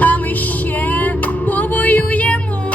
А ми ще повоюємо,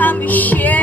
а ми ще.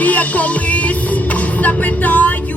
Я колись запитаю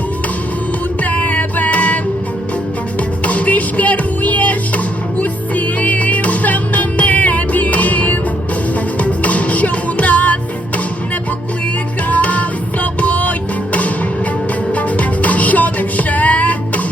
тебе, ти ж керуєш усім там на небі, чому нас не покликав з собою, що ти вже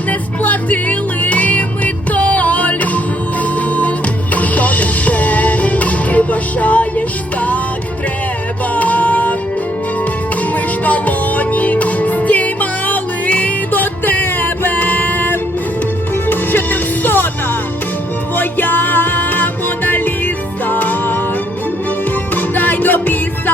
не сплатили ми долю, що ти вже бажаєш.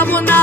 someone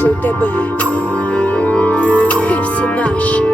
прошу тебе, всі наші.